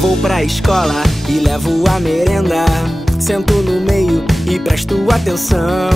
Vou pra escola e levo a merenda. Sento no meio e presto atenção.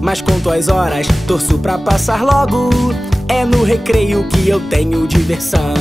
Mas conto as horas, torço pra passar logo. É no recreio que eu tenho diversão.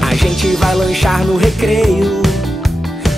A gente vai lanchar no recreio.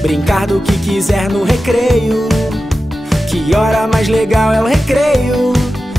Brincar do que quiser no recreio. Que hora mais legal é o recreio.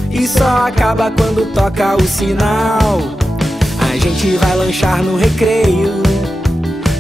E só acaba quando toca o sinal. A gente vai lanchar no recreio.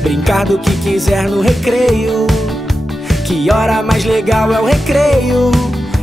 Brincar do que quiser no recreio. Que hora mais legal é o recreio.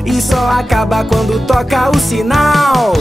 E só acaba quando toca o sinal.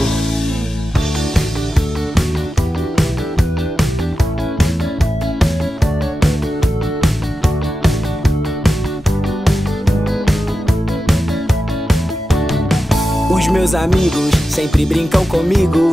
Os meus amigos sempre brincam comigo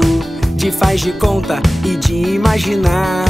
de faz de conta e de imaginar.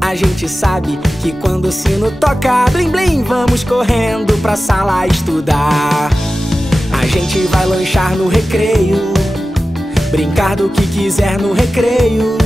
A gente sabe que quando o sino toca, blim blim, vamos correndo pra sala estudar. A gente vai lanchar no recreio, brincar do que quiser no recreio.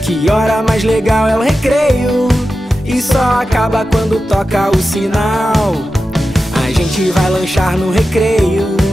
Que hora mais legal é o recreio, e só acaba quando toca o sinal. A gente vai lanchar no recreio,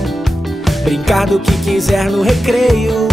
brincar do que quiser no recreio.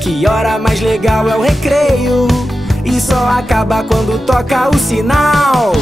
Que hora mais legal é o recreio. E só acaba quando toca o sinal